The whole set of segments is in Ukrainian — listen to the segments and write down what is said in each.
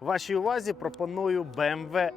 Вашій увазі пропоную BMW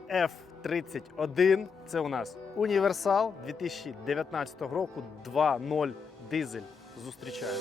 F31. Це у нас універсал 2019 року 2.0 дизель. Зустрічаємо.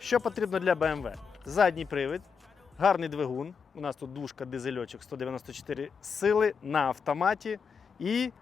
Що потрібно для BMW? Задній привід, гарний двигун. У нас тут дужка дизельочок 194 сили на автоматі. І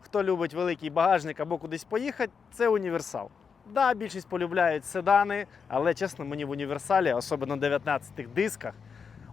хто любить великий багажник або кудись поїхати, це універсал. Да, більшість полюбляють седани, але чесно, мені в універсалі, особливо на 19-х дисках,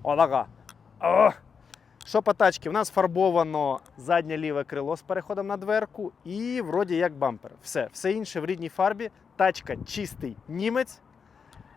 отака. О! Що по тачці? У нас фарбовано заднє ліве крило з переходом на дверку і вроді як бампер. Все, все інше в рідній фарбі. Тачка чистий німець.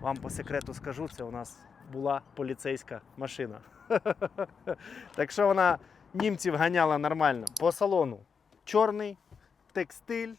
Вам по секрету скажу, це у нас була поліцейська машина. так що вона німців ганяла нормально. По салону чорний, текстиль.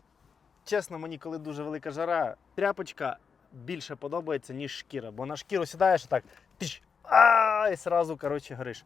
Чесно, мені коли дуже велика жара, тряпочка більше подобається, ніж шкіра. Бо на шкіру сідаєш так тиш, а, і сразу, коротше, гориш.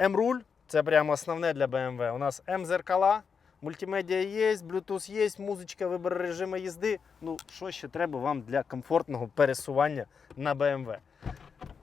М-руль це прямо основне для BMW. У нас М-зеркала, мультимедіа є, Bluetooth є, музичка, вибір режиму їзди. Ну, що ще треба вам для комфортного пересування на BMW?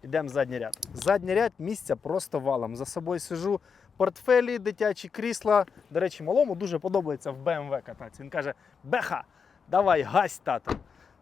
Йдемо в задній ряд. Задній ряд місця просто валом. За собою сижу. Портфелі, дитячі крісла. До речі, малому дуже подобається в BMW кататися. Він каже: Беха, давай, гась, тато.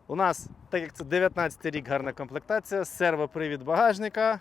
У нас, так як це 19 рік, гарна комплектація, сервопривід багажника.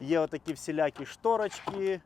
Є отакі всілякі шторочки,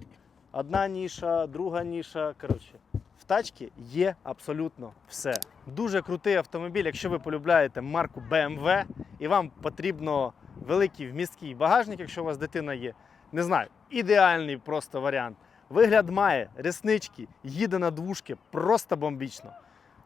одна ніша, друга ніша. Коротше, в тачці є абсолютно все. Дуже крутий автомобіль, якщо ви полюбляєте марку BMW і вам потрібно великий вмісткий багажник, якщо у вас дитина є. Не знаю, ідеальний просто варіант. Вигляд має, реснички, їде на двушки, просто бомбічно.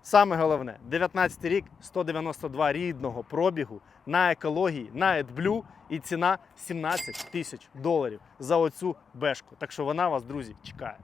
Саме головне, 19 рік, 192 рідного пробігу на екології, на AdBlue і ціна 17 тисяч доларів за оцю бешку. Так що вона вас, друзі, чекає.